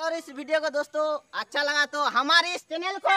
अगर इस वीडियो को दोस्तों अच्छा लगा तो हमारे इस चैनल को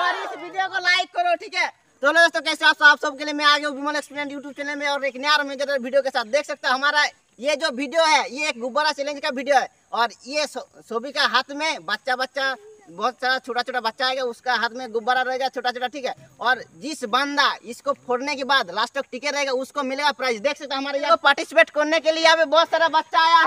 और इस वीडियो को लाइक करो ठीक है? तो दोस्तों कैसे आप आप सबके लिए मैं आ गया विमल एक्सपीरियंस यूट्यूब चैनल में और एक नया और मज़ेदार वीडियो के साथ। देख सकते हो हमारा ये जो वीडियो है ये एक गुब्बारा चैलेंज का वीडियो है और ये सो, सोबी का हाथ में बच्चा बच्चा बहुत सारा छोटा छोटा बच्चा आएगा उसका हाथ में गुब्बारा रहेगा छोटा छोटा ठीक है? और जिस बंदा इसको फोड़ने के बाद लास्ट तक टिके रहेगा उसको मिलेगा प्राइज देख सकते हैं हमारे यहाँ। पार्टिसिपेट करने के लिए यहाँ पे बहुत सारा बच्चा आया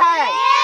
है।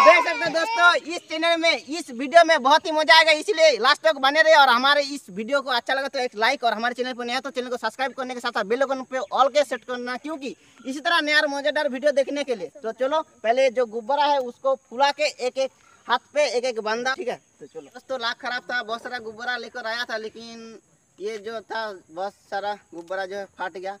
देख सकते हैं दोस्तों, इस चैनल में, इस वीडियो में बहुत ही मज़ा आएगा, इसलिए लास्ट तक बने रहे और हमारे इस वीडियो को अच्छा लगा तो एक लाइक और हमारे चैनल पर नया तो चैनल को सब्सक्राइब करने के साथ साथ बेल आइकन पे ऑल के सेट करना, क्योंकि इसी तरह नया मज़ेदार वीडियो देखने के लिए। तो चलो, पहले जो गुब्बारा है उसको फुला के एक एक हाथ पे, एक एक बंदा ठीक है? तो चलो। दोस्तों, लाख खराब था, बहुत सारा गुब्बारा लेकर आया था, लेकिन ये जो था, बहुत सारा गुब्बारा जो है फट गया।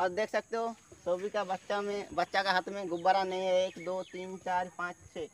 और देख सकते हो सोबी का बच्चा में, बच्चा का हाथ में गुब्बारा नहीं है। एक, दो, तीन, चार, पाँच, छः।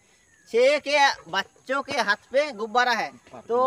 छः के बच्चों के हाथ पे गुब्बारा है। तो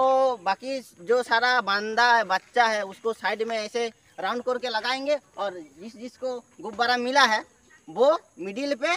बाकी जो सारा बांदा है बच्चा है उसको साइड में ऐसे राउंड करके लगाएँगे और जिस जिसको गुब्बारा मिला है वो मिडिल पे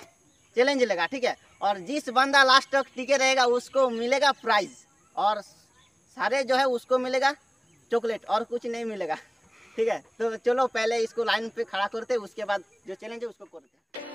चैलेंज लेगा ठीक है? और जिस बंदा लास्ट तक टिके रहेगा उसको मिलेगा प्राइज और सारे जो है उसको मिलेगा चॉकलेट और कुछ नहीं मिलेगा ठीक है? तो चलो पहले इसको लाइन पे खड़ा करते उसके बाद जो चैलेंज है उसको करते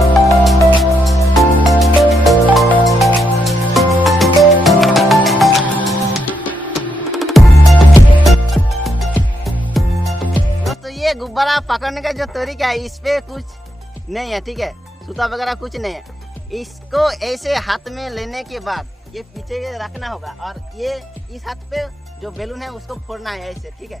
पकड़ने का जो तरीका है, इस पे कुछ नहीं है, ठीक है? सूता वगैरह कुछ नहीं है। इसको ऐसे हाथ में लेने के बाद ये पीछे रखना होगा और ये इस हाथ पे जो बैलून है, उसको फोड़ना है ऐसे, ठीक है?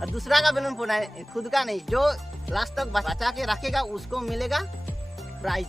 और दूसरा का बैलून फोड़ना है, खुद का नहीं, जो लास्ट तक बचा के रखेगा, उसको मिलेगा प्राइज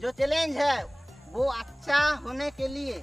जो चैलेंज है वो अच्छा होने के लिए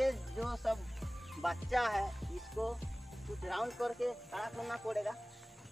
ये जो सब बच्चा है इसको कुछ राउंड करके खड़ा करना पड़ेगा।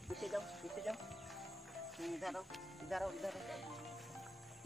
पीछे जाओ पीछे जाओ। हम्म, इधर आओ इधर आओ इधर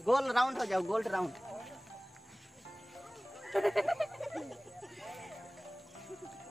गोल राउंड हो जाओ gold round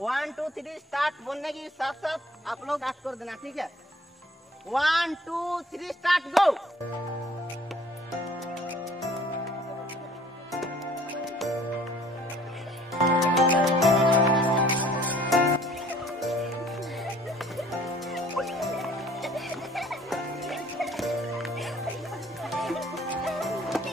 one two three start बोलने के साथ साथ आप लोग स्टार्ट कर देना ठीक है? One two three start go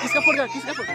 किसका फूट गया? किसका फूट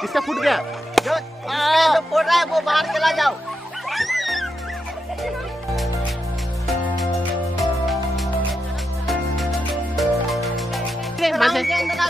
किसका फूट गया? जो जिसका जो रहा है वो बाहर चला जाओ।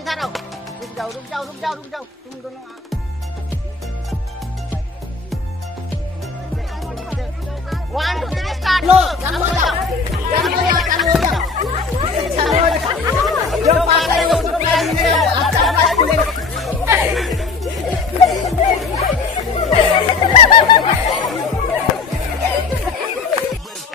इधर आओ। रुक जाओ रुक जाओ रुक जाओ रुक जाओ। तुम दोनों जाओ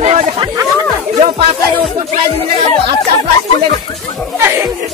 चालू हो जाओ जो पास है उसको प्राइज मिलेगा वो अच्छा प्राइज मिलेगा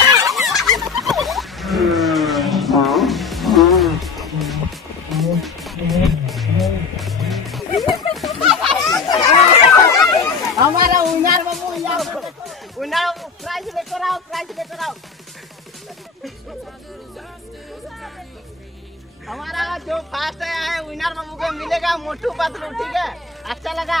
है विनर को मिलेगा, मोटू पतलू, ठीक है? अच्छा लगा।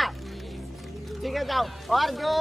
ठीक है, जाओ। और जो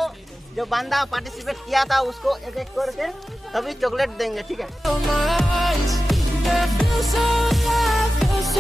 जो बंदा पार्टिसिपेट किया था, उसको एक एक करके तभी चॉकलेट देंगे, ठीक है?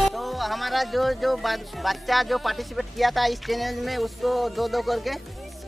तो हमारा जो जो बच्चा जो पार्टिसिपेट किया था इस चैनल में, उसको दो दो करके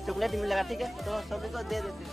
चॉकलेट मिलेगा, ठीक है? तो सभी को दे देते हैं।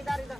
इधर इधर।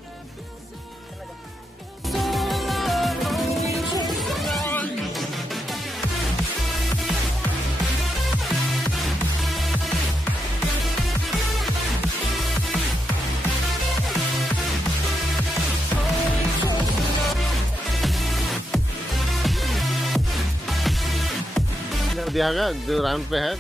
दिया गया जो राउंड पे है।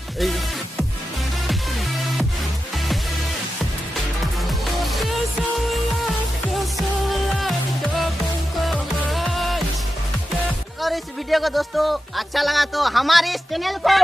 और इस वीडियो को दोस्तों अच्छा लगा तो हमारे इस चैनल को।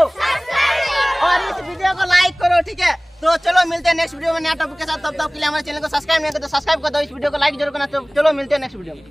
और इस वीडियो को लाइक करो ठीक है? तो चलो मिलते हैं नेक्स्ट वीडियो में नया टॉपिक के साथ। तब तक के लिए हमारे चैनल को सब्सक्राइब नहीं करते तो सब्सक्राइब कर दो। इस वीडियो को लाइक ज़रूर करना। तो चलो मिलते हैं नेक्स्ट वीडियो में।